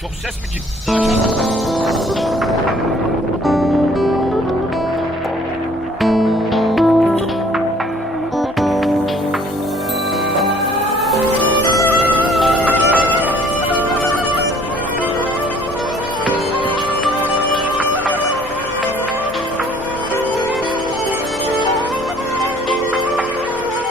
Çok ses mi çıktı? Aşağıda.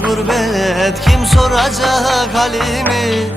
Gurbet Kim soracak halimi?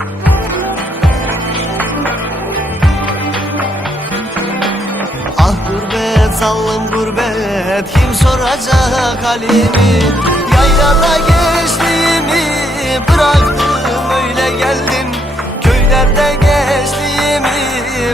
Ah gurbet zallım gurbet Kim soracak halimi? Yaylada gençliğimi Bıraktım öyle geldim. Köylerde gençliğimi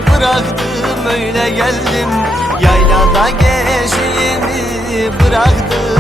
Bıraktım öyle geldim. Yaylada gençliğimi Bıraktım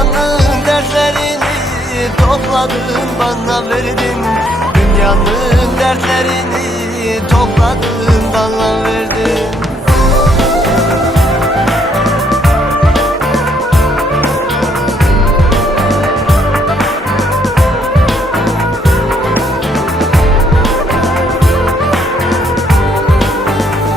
Dünyanın dertlerini topladın bana verdin. Dünyanın dertlerini topladın bana verdin.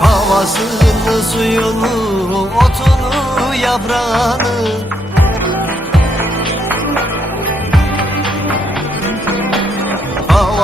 Havasını, suyunu, otunu, yaprağını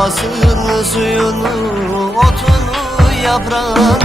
Havasını, suyunu, otunu, yaprağını